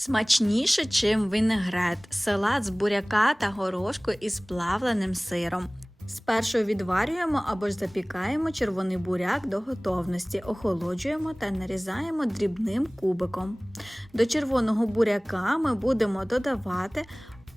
Смачніше, чим вінегрет, салат з буряка та горошку із плавленим сиром. Спершу відварюємо або ж запікаємо червоний буряк до готовності, охолоджуємо та нарізаємо дрібним кубиком. До червоного буряка ми будемо додавати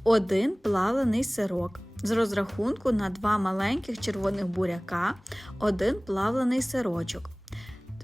один плавлений сирок. З розрахунку на два маленьких червоних буряка, один плавлений сирочок.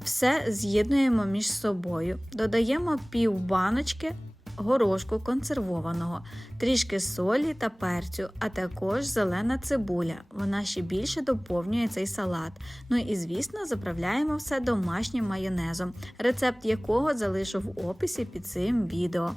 Все з'єднуємо між собою. Додаємо пів баночки горошку консервованого, трішки солі та перцю, а також зелена цибуля. Вона ще більше доповнює цей салат. Ну і звісно, заправляємо все домашнім майонезом, рецепт якого залишу в описі під цим відео.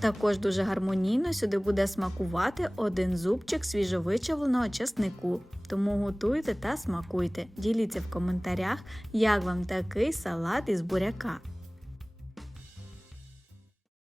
Також дуже гармонійно сюди буде смакувати один зубчик свіжовичавленого чеснику. Тому готуйте та смакуйте. Діліться в коментарях, як вам такий салат із буряка.